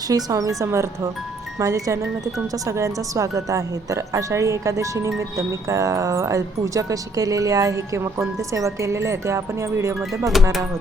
श्री स्वामी समर्थ. माझ्या चॅनलमध्ये तुमचं सगळ्यांचं स्वागत आहे. तर आषाढी एकादशीनिमित्त मी का पूजा कशी केलेली आहे किंवा कोणत्या सेवा केलेल्या आहेत ते आपण या व्हिडिओमध्ये बघणार आहोत.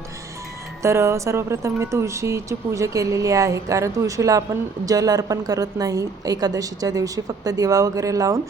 तर सर्वप्रथम मी तुळशीची पूजा केलेली आहे. कारण तुळशीला आपण जल अर्पण करत नाही. एकादशीच्या दिवशी फक्त दिवा वगैरे लावून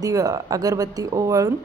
दिवा अगरबत्ती ओवाळून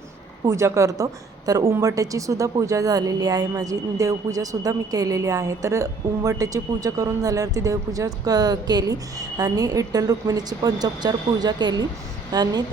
पूजा करतो. तर उंबरट्याची सुद्धा पूजा झालेली आहे माझी. देवपूजासुद्धा मी केलेली आहे. तर उंबरट्याची पूजा करून झाल्यावरती देवपूजा क केली आणि विठ्ठल रुक्मिणीची पंचोपचार पूजा केली आणि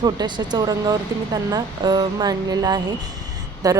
छोट्याशा चौरंगावरती मी त्यांना मांडलेलं आहे. तर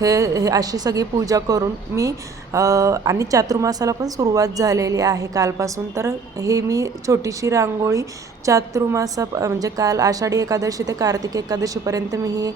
हे हे अशी सगळी पूजा करून मी आणि चातुर्मासाला पण सुरुवात झालेली आहे कालपासून. तर हे मी छोटीशी रांगोळी चातुर्मासा म्हणजे काल आषाढी एकादशी ते कार्तिक एकादशीपर्यंत मी ही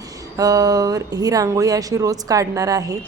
ही रांगोळी अशी रोज काढणार आहे.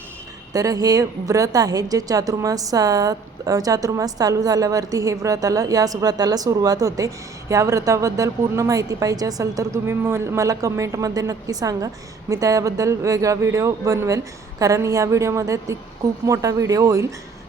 तर हे व्रत आहे जे चातुर्मासात चातुर्मास चालू झाल्यावरती हे व्रताला याच व्रताला सुरुवात होते. या व्रताबद्दल पूर्ण माहिती पाहिजे असेल तर तुम्ही म मला कमेंटमध्ये नक्की सांगा. मी त्याबद्दल वेगळा व्हिडिओ बनवेल कारण या व्हिडिओमध्ये ती खूप मोठा व्हिडिओ होईल.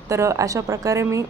तर अशा प्रकारे मी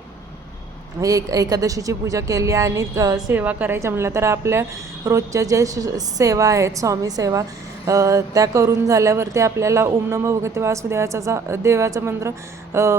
एक एकादशीची पूजा केली आणि सेवा करायच्या म्हणलं तर आपल्या रोजच्या ज्या सेवा आहेत स्वामी सेवा त्या करून झाल्यावरती आपल्याला ओम नमो भगवते वासुदेवाचा जा- देवाचा मंत्र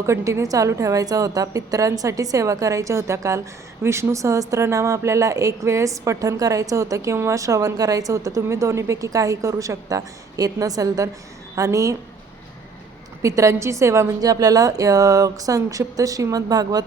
कंटिन्यू चालू ठेवायचा होता. पितरांसाठी सेवा करायच्या होत्या काल. विष्णू सहस्त्रनाम आपल्याला एक वेळेस पठन करायचं होतं किंवा श्रवण करायचं होतं. तुम्ही दोन्हीपैकी काही करू शकता. येत नसेल तर. आणि पितरांची सेवा म्हणजे आपल्याला संक्षिप्त श्रीमद भागवत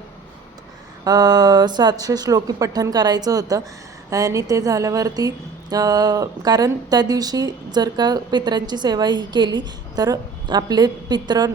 सातशे श्लोकी पठण करायचं होतं. आणि ते झाल्यावरती कारण त्या दिवशी जर का पितरांची सेवा ही केली तर आपले पित्र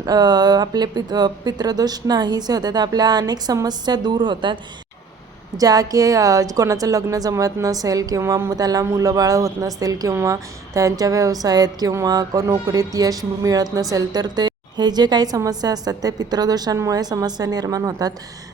आपले पित पित्रदोष नाहीसे होतात आपल्या अनेक समस्या दूर होतात. ज्या की कोणाचं लग्न जमत नसेल किंवा मग त्याला मुलं बाळं होत नसतील किंवा त्यांच्या व्यवसायात किंवा नोकरीत यश मिळत नसेल तर ते हे जे काही समस्या असतात ते पितृदोषांमुळे समस्या निर्माण होतात.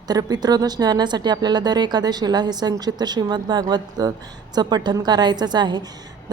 तर पितृदोष निवारण्यासाठी आपल्याला दर एकादशीला हे संक्षिप्त श्रीमद भागवतचं पठन करायचंच आहे.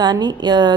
आणि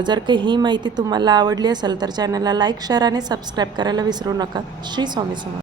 जर काही ही माहिती तुम्हाला आवडली असेल तर चॅनलला लाईक शेअर आणि सबस्क्राईब करायला विसरू नका. श्री स्वामी समर्थ.